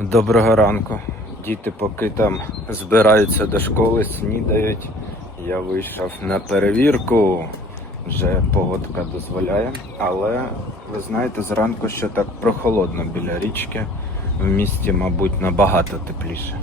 Доброго ранку. Діти поки там збираються до школи, снідають. Я вийшов на перевірку. Вже погодка дозволяє. Але ви знаєте, зранку що так прохолодно біля річки. В місті, мабуть, набагато тепліше.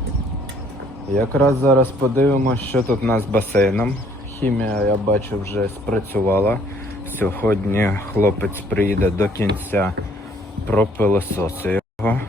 Якраз зараз подивимося, що тут у нас з басейном. Хімія, я бачу, вже спрацювала. Сьогодні хлопець приїде до кінця пропилососує його,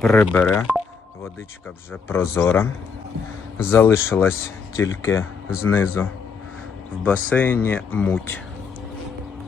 прибере. Водичка вже прозора. Залишилась тільки знизу в басейні муть.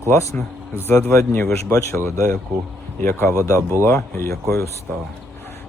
Класно. За два дні ви ж бачили, да, яку, яка вода була і якою стала.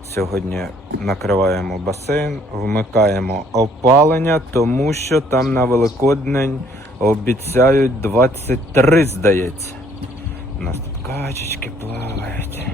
Сьогодні накриваємо басейн, вмикаємо опалення, тому що там на Великодень обіцяють 23, здається. У нас тут качечки плавають.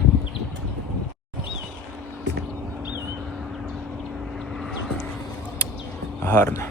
Гарно.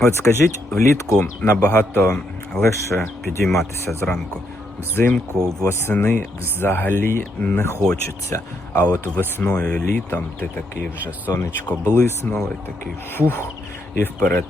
От скажіть, влітку набагато легше підійматися зранку. Взимку, восени взагалі не хочеться. А от весною літом ти такий вже сонечко блиснуло, і такий фух, і вперед.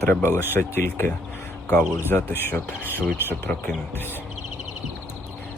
Треба лише тільки каву взяти, щоб швидше прокинутися.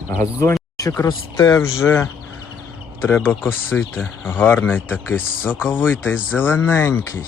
Газончик росте вже. Треба косити. Гарний такий, соковитий, зелененький.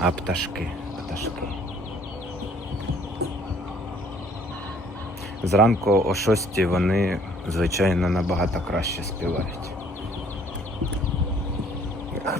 А пташки, пташки. Зранку о 6 вони, звичайно, набагато краще співають.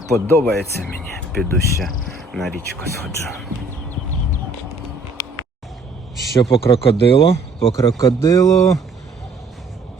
Подобається мені, піду ще на річку сходжу. Що по крокодилу? По крокодилу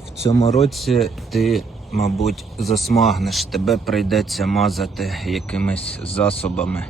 в цьому році ти, мабуть, засмагнеш. Тебе прийдеться мазати якимись засобами,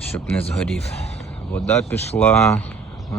щоб не згорів. Вода пішла.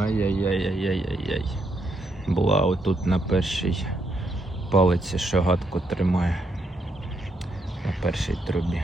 Ай-яй-яй-яй-яй-яй. Була отут на першій палиці, що гадку тримає. На першій трубі.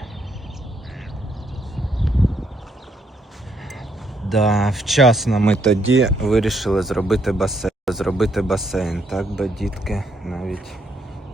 Да, вчасно ми тоді вирішили зробити басейн. Зробити басейн, так би дітки навіть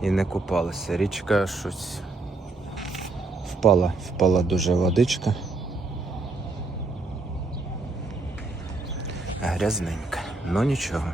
і не купалися. Річка щось впала, впала дуже водичка. Грязненька. Ну нічого.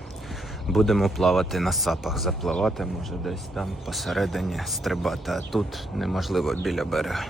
Будемо плавати на сапах, запливати, може десь там посередині стрибати, а тут неможливо біля берега.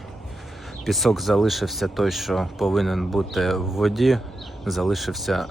Пісок залишився той, що повинен бути в воді, залишився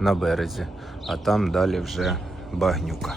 на березі, а там далі вже багнюка.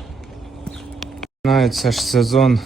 Починається ж сезон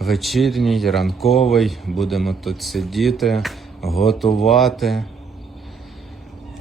вечірній, ранковий. Будемо тут сидіти, готувати.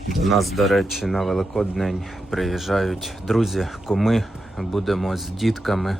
До нас, до речі, на Великодень приїжджають друзі, куми. Будемо з дітками.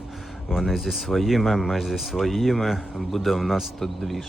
Вони зі своїми, ми зі своїми. Буде у нас тут двіж.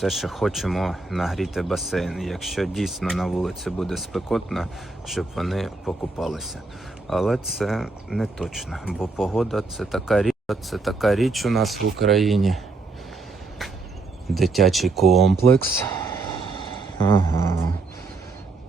Це ще хочемо нагріти басейн. Якщо дійсно на вулиці буде спекотно, щоб вони покупалися. Але це не точно, бо погода це така річ, це така річ у нас в Україні. Дитячий комплекс. Ага.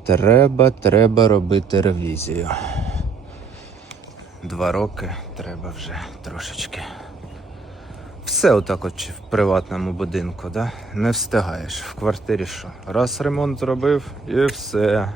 Треба, треба робити ревізію. Два роки треба вже трошечки. Все отак от в приватному будинку, да? не встигаєш. В квартирі що? Раз ремонт зробив і все.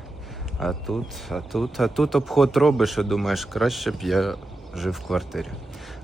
А тут, а тут, а тут обход робиш і думаєш, краще б я жив в квартирі.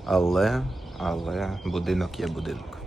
Але, але будинок є будинок.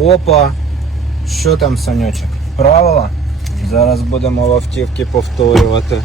Опа! Що там, Санючок? Правила? Зараз будемо в автівці повторювати.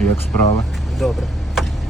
Як справи? Добре.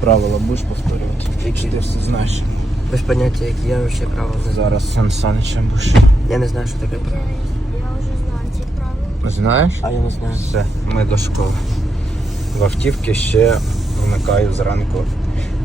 Правила будеш повторювати? Які? Чи ти все знаєш? Без поняття, які я ще право не знаю. Зараз Сан Саничем будеш. Я не знаю, що таке право. Я уже знаю ці правила. Знаєш? А я не знаю. Все, ми до школи. В автівці ще вмикаю зранку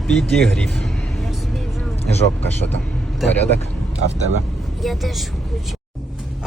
підігрів. Я собі вже. Жопка, що там? Так. Порядок? А в тебе? Я теж включу.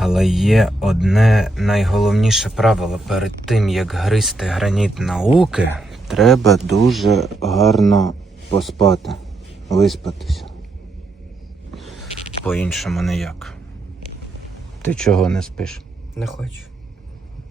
Але є одне найголовніше правило перед тим, як гризти граніт науки, треба дуже гарно поспати, виспатися. По-іншому ніяк. Ти чого не спиш? Не хочу.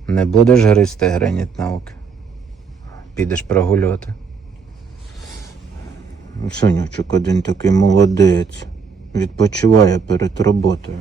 Не будеш гризти граніт науки? Підеш прогулювати. Сонючок один такий молодець. Відпочиває перед роботою.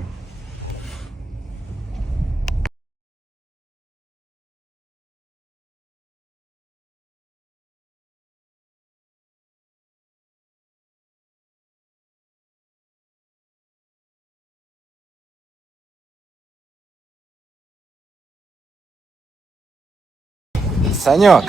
Саньок,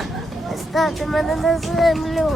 Ставте мене на землю.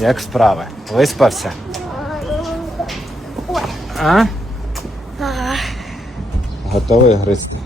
як справи? Виспався? Ой. А? Готовий гристи?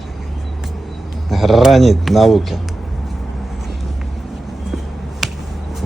Граніт науки.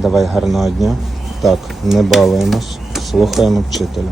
Давай гарного дня. Так, не балуємось. Слухаємо вчителя.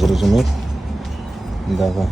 Зрозумів? Давай.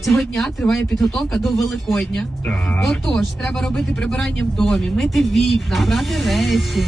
Цього дня триває підготовка до Великодня. Так. Отож, треба робити прибирання в домі, мити вікна, брати речі.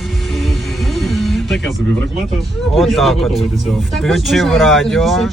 Така собі прагмата. Отак от. цього. Включив радіо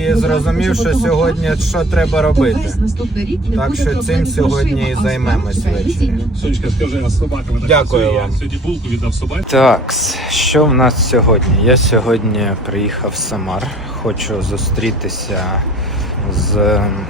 і зрозумів, що сьогодні що треба робити. наступний рік Так що цим сьогодні і займемось ввечері. Сонечка, скажи, а так Дякую вам. Сьогодні булку віддав собаці. Так, що в нас сьогодні? Я сьогодні приїхав в Самар. Хочу зустрітися з ем,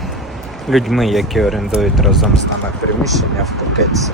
людьми, які орендують разом з нами приміщення в Покетці.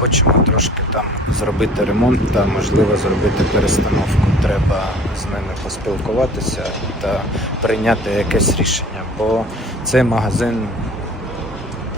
Хочемо трошки там зробити ремонт та, можливо, зробити перестановку. Треба з ними поспілкуватися та прийняти якесь рішення, бо цей магазин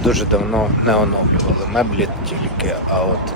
дуже давно не оновлювали меблі тільки, а от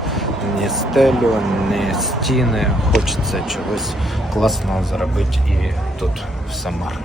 ні стелю, ні стіни. Хочеться чогось класного зробити і тут, в Самар.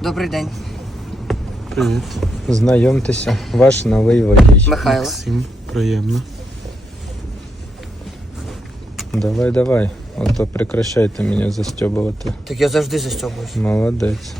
Добрий день. Привіт, Знайомтеся, ваш новий водій. Михайло. Максим. Приємно. Давай, давай. Ото прекращайте мене застьобувати. Так я завжди застьобуюсь. Молодець.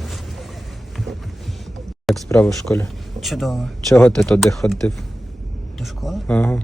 Як справа в школі? Чудово. Чого ти туди ходив? До школи? Ага.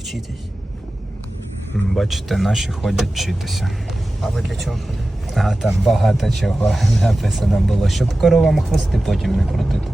Вчитись. Бачите, наші ходять вчитися. А ви для чого? А там багато чого написано було, щоб коровам хвости потім не крутити.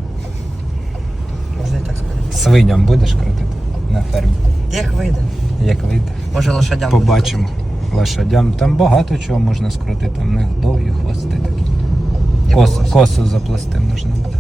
Можна і так сказати. Свиням будеш крутити на фермі. Як вийде? Як вийде? Може лошадям Побачимо. Лошадям. Там багато чого можна скрутити, у них довгі хвости такі. Кос, косу заплести можна буде.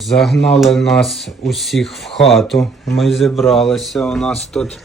Загнали нас усіх в хату. Ми зібралися. У нас тут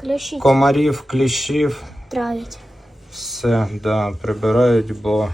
Клещі комарів, кліщів. Травять. Все, да, прибирають, бо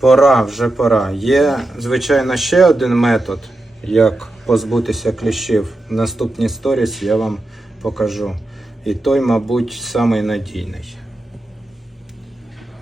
пора, вже пора. Є, звичайно, ще один метод, як позбутися кліщів. В наступній сторіс я вам покажу. І той, мабуть, самий надійний.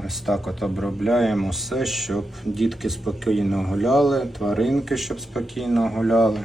Ось так от обробляємо все, щоб дітки спокійно гуляли, тваринки, щоб спокійно гуляли.